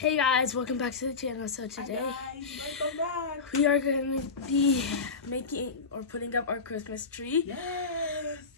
Hey guys, welcome back to the channel. So today Hi guys, welcome back. we are going to be making or putting up our Christmas tree. Yes.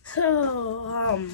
So um,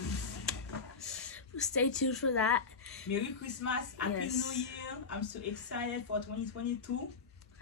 stay tuned for that. Merry Christmas, Happy Yes. New Year. I'm so excited for 2022.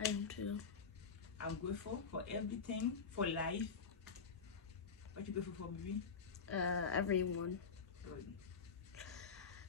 I am too. I'm grateful for everything, for life. What you grateful for, baby? Uh, everyone.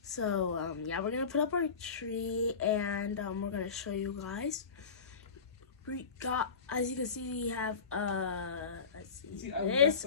So um, yeah, we're gonna put up our tree and um, we're gonna show you guys. We got, as you can see, we have uh, let's see see, this.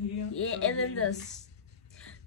here. Yeah, and then this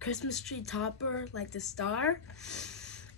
Christmas tree topper, like the star.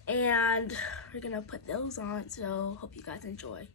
And we're gonna put those on, so hope you guys enjoy.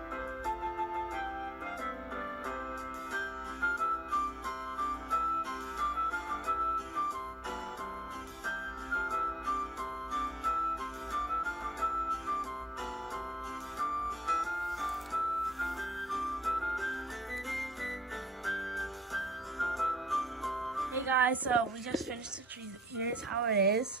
Guys, so we just finished the tree. Here's how it is.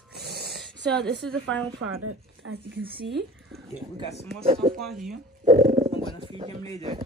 So this is the final product, as you can see. Yeah, we got some more stuff on here. I'm gonna feed them later.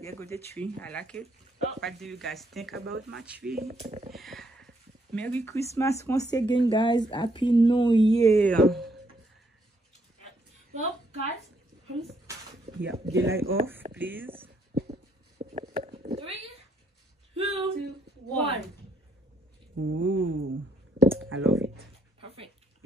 There go the tree. I like it. Oh. What do you guys think about my tree? Merry Christmas once again, guys. Happy New Year. Well, guys, please, Yeah, the light off, please.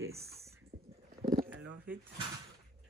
Yes, I love it.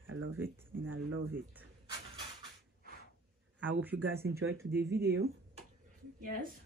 I love it, and I love it. I hope you guys enjoyed today's video. Yes.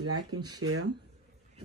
Like and share.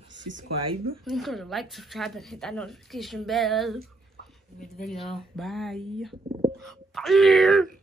Subscribe. Make sure to like, subscribe, and hit that notification bell. Good video. Bye. Bye.